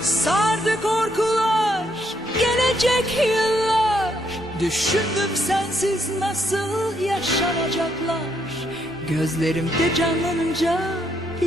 Sardı korkular, gelecek yıllar. Düşündüm sensiz nasıl yaşanacaklar. Gözlerimde canlanınca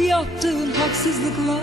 yaptığın haksızlıklar.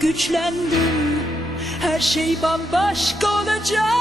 Güçlendim, her şey bambaşka olacak.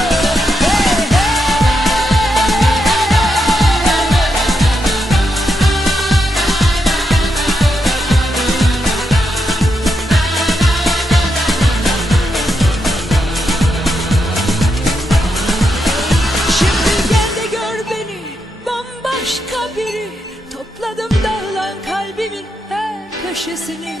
köşesini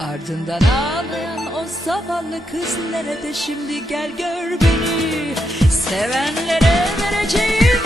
Ardından ağlayan o zavallı kız nerede? Şimdi gel gör beni. Sevenlere vereceğim